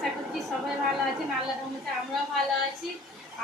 আশা করছি সবাই ভালো আছেন আল্লাহ রহমতে আমরাও ভালো আছি।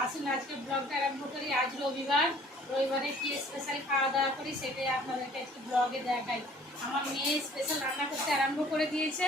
আসুন, আজকে ব্লগটা আরম্ভ করি। আজ রবিবার, রবিবারে কি স্পেশাল খাওয়া দাওয়া করি সেটাই আপনাদেরকে একটু ব্লগে দেখাই। আমার মেয়ে স্পেশাল রান্না করতে আরম্ভ করে দিয়েছে,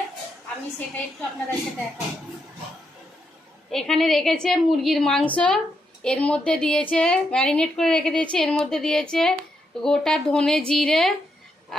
আমি সেটা একটু আপনাদেরকে দেখাবো। এখানে রেখেছে মুরগির মাংস, এর মধ্যে দিয়েছে ম্যারিনেট করে রেখে দিয়েছে, এর মধ্যে দিয়েছে গোটা ধনে জিরে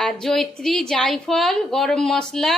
আর জৈত্রী জায়ফল, গরম মশলা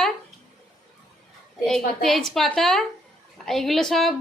তেজপাতা। এগুলো সব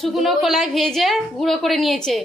শুকনো কলায় ভেজে গুঁড়ো করে নিয়েছে।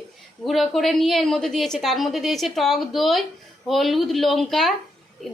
গুঁড়ো করে নিয়ে এর মধ্যে দিয়েছে। তার মধ্যে দিয়েছে টক দই হলুদ লঙ্কা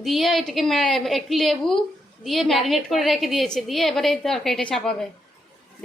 দিয়ে এটাকে একটু লেবু দিয়ে ম্যারিনেট করে রেখে দিয়েছে। দিয়ে এবারে এই তরকারিটা চাপাবে।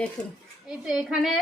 দেখুন। এই তো এখানে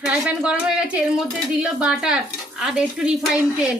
ফ্রাই প্যান গরম হয়ে গেছে। এর মধ্যে দিল বাটার আর একটু রিফাইন তেল।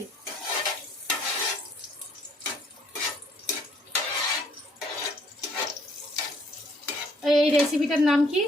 এই রেসিপিটার নাম কি?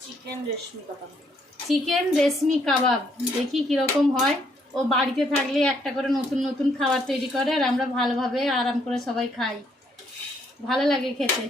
চিকেন রেশমি কাবাব চিকেন রেশমি কাবাব দেখি কীরকম হয়। ও বাড়িতে থাকলে একটা করে নতুন নতুন খাবার তৈরি করে আর আমরা ভালোভাবে আরাম করে সবাই খাই। ভালো লাগে খেতে।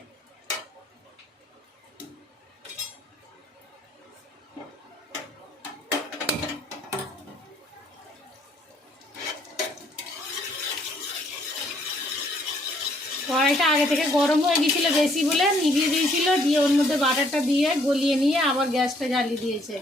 কড়াইটা আগে থেকে গরম হয়ে গেছিল বেশি বলে নিভিয়ে দিয়েছিল, দিয়ে ওর মধ্যে বাটারটা দিয়ে গলিয়ে নিয়ে আবার গ্যাসটা জ্বালিয়ে দিয়েছে।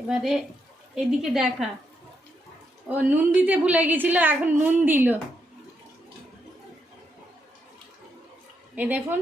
এবারে এদিকে দেখা। ও নুন দিতে ভুলে গেছিল, এখন নুন দিল। এ দেখুন,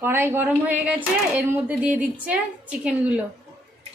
কড়াই গরম হয়ে গেছে, এর মধ্যে দিয়ে দিচ্ছে চিকেনগুলো।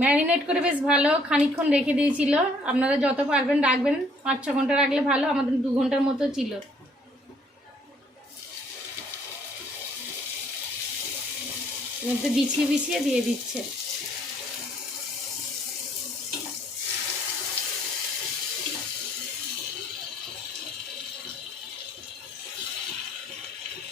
ম্যারিনেট করে বেশ ভালো খানিকক্ষণ রেখে দিয়েছিল। আপনারা যত পারবেন রাখবেন পাঁচ ছ ঘণ্টা রাখলে ভালো, আমাদের দু ঘণ্টার মতো ছিল। মধ্যে বিছিয়ে বিছিয়ে দিয়ে দিচ্ছে।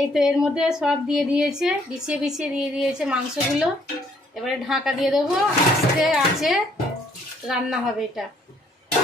এই তো এর মধ্যে সব দিয়ে দিয়েছে, বিছিয়ে বিছিয়ে দিয়ে দিয়েছে মাংসগুলো। এবারে ঢাকা দিয়ে দেবো, আস্তে আছে, রান্না হবে এটা।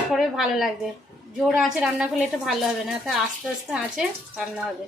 তারপরে ভালো লাগবে। জোর আছে, রান্না করলে এটা ভালো হবে না। তা আস্তে আস্তে আছে, রান্না হবে।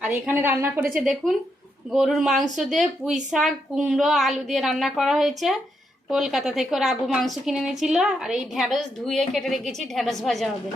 আর এখানে রান্না করেছে, দেখুন, গরুর মাংস দিয়ে পুঁই শাক, কুমড়ো, আলু দিয়ে রান্না করা হয়েছে। কলকাতা থেকে ওর আবু মাংস কিনে এনেছিল। আর এই ঢ্যাঁড়স ধুয়ে কেটে রেখেছি, ঢ্যাঁড়স ভাজা হবে।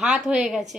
ভাত হয়ে গেছে।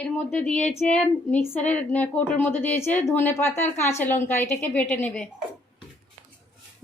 এর মধ্যে দিয়েছে, মিক্সারের কৌটোর মধ্যে দিয়েছে ধনে পাতা আর কাঁচা লঙ্কা। এটাকে বেটে নেবে।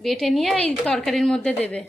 বেটে নিয়ে এই তরকারির মধ্যে দেবে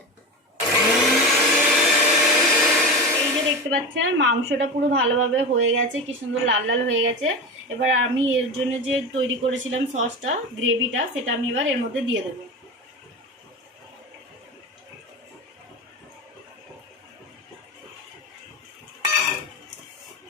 এই যে দেখতে পাচ্ছেন মাংসটা পুরো ভালোভাবে হয়ে গেছে, কি সুন্দর লাল লাল হয়ে গেছে। এবার আমি এর জন্য যে তৈরি করেছিলাম সসটা, গ্রেভিটা, সেটা আমি এবার এর মধ্যে দিয়ে দেবো।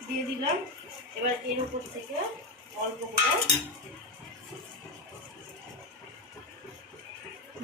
দিয়ে দিলাম। এবার এর উপর থেকে অল্প করে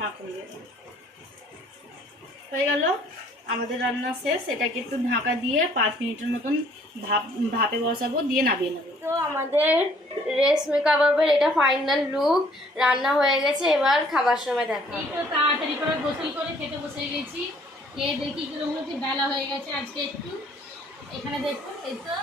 মাখন হয়ে গেল? আমাদের রান্না শেষ এটাকে একটু ঢাকা দিয়ে পাঁচ মিনিটের মতন ভাপ ভাপে বসাবো দিয়ে নামিয়ে নেব। তো আমাদের রেশমি কাবাবের এটা ফাইনাল লুক রান্না হয়ে গেছে এবার খাবার সময় দেখা এই তো তাড়াতাড়ি করে গোসল করে খেতে বসে গেছি। খেয়ে দেখি কীরকম কি বেলা হয়ে গেছে আজকে একটু। এখানে দেখুন এই তো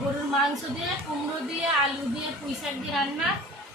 গরুর মাংস দিয়ে কুমড়ো দিয়ে আলু দিয়ে পুঁই শাক দিয়ে রান্না।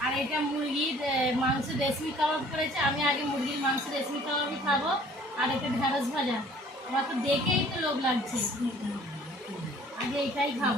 আর এটা মুরগির মাংস রেশমি কাবাব করেছে। আমি আগে মুরগির মাংস রেশমি কাবাবই খাব। আর এটা ঢেঁড়স ভাজা। আমার তো দেখেই তো লোভ লাগছে। আগে এটাই খাব।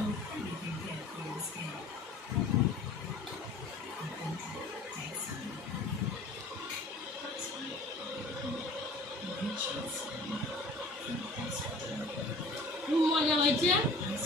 খুব মজা হয়েছে।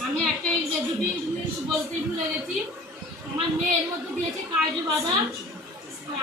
আমি একটা দুটি জিনিস বলতে ভুলে গেছি। আমার মেয়ে এর মধ্যে দিয়েছে কাজু বাদাম।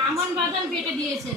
আমন বাদাম বেটে দিয়েছে।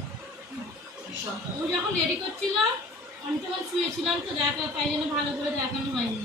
ও যখন রেডি করছিল তখন শুয়েছিলাম তো, দেখা তাই জন্য ভালো করে দেখানো হয়নি।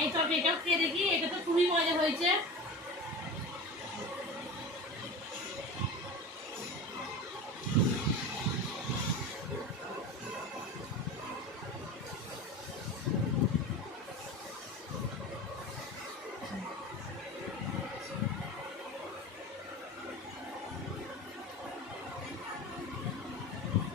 এই তবে এটাও খেয়ে দেখি, এটা তো খুবই মজা হয়েছে।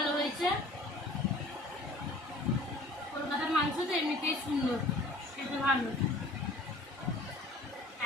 ভালো হয়েছে। কলকাতার মাংস তো এমনিতেই সুন্দর, খেতে ভালো।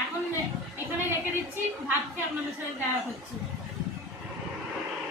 এখন এখানে রেখে দিচ্ছি ভাত আপনাদের সাথে দেখা হচ্ছে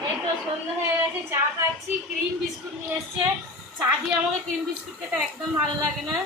এই তো সন্ধ্যা হয়ে গেছে, চা খাচ্ছি ক্রিম বিস্কুট নিয়ে এসছে। চা দিয়ে আমাকে ক্রিম বিস্কুট খেতে একদম ভালো লাগে না।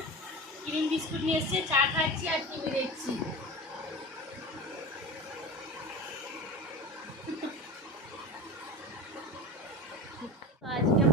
ক্রিম বিস্কুট নিয়ে এসছে, চা খাচ্ছি আর টিভি দেখছি আজকে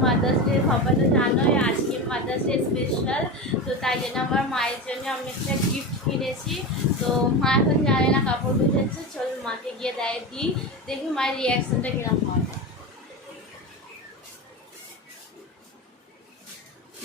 ডে সবাই তো জানোই আজকে মাদার্স ডে স্পেশাল তো তাই জন্য আমার মায়ের জন্য আমি একটা গিফট কিনেছি। তো মা এখন জানে না কাপড় বুঝেছে চল মাকে গিয়ে দেয় দিই। দেখি মায়ের রিয়াকশনটা কীরকম হয়।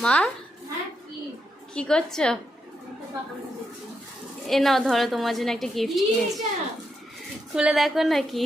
মা? হ্যাঁ কি? করছ? এ নাও ধরো তোমার জন্য একটা গিফট কিনেছি। খুলে দেখো না কি?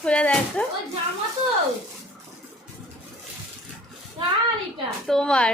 খুলে দেখো। জামা তো। তোমার।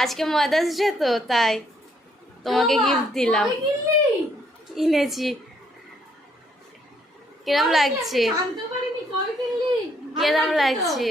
আজকে মাদার্স ডে তো তাই তোমাকে গিফট দিলাম? কিনেছি। কিরম লাগছে? কিরম লাগছে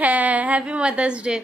হ্যাঁ হ্যাপি মাদার্স ডে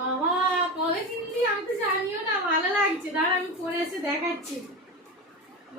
বাবা কবে কিনলি? আমি তো জানিও না ভালো লাগছে। দাঁড়া আমি পরে এসে দেখাচ্ছি।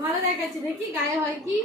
ভালো দেখাচ্ছে দেখি গায়ে হয় কি?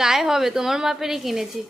গায়ে হবে তোমার মাপেরই কিনেছি।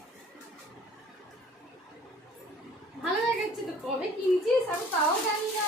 ভালো দেখাচ্ছে তো কবে কিনছিস? আমি তাও জানি না।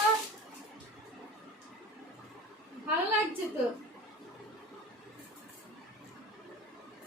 ভালো লাগছে তো।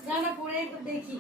জানা পরে একটু দেখি।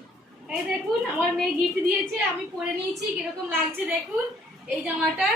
এই দেখুন আমার মেয়ে গিফট দিয়েছে আমি পরে নিয়েছি কীরকম লাগছে দেখুন। এই জামাটা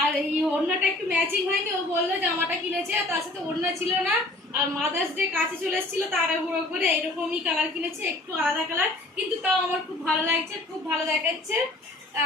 আর এই ওড়নাটা একটু ম্যাচিং হয়নি ও বলল জামাটা কিনেছে আর তার সাথে ওড়না ছিল না। আর মাদার্স ডে কাছে চলে এসেছিল তাড়াহুড়ো করে এরকমই কালার কিনেছে, একটু আলাদা কালার কিন্তু তাও আমার খুব ভালো লাগছে, খুব ভালো দেখাচ্ছে।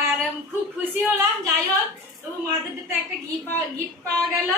আর খুব খুশি হলাম, যাই হোক, তবু মাদার ডেতে একটা গিফট গিফট পাওয়া গেল।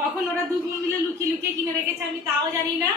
কখন ওরা দুগুলো মিলে লুকিয়ে লুকিয়ে কিনে রেখেছে আমি তাও জানি না।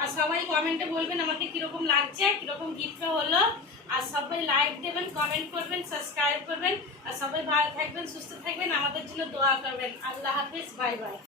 আর সবাই কমেন্টে বলবেন আমাকে কীরকম লাগছে, কীরকম গিফটটা হলো। আর সবাই লাইক দেবেন কমেন্ট করবেন সাবস্ক্রাইব করবেন। আর সবাই ভালো থাকবেন, সুস্থ থাকবেন, আমাদের জন্য দোয়া করবেন। আল্লাহ হাফিজ বাই বাই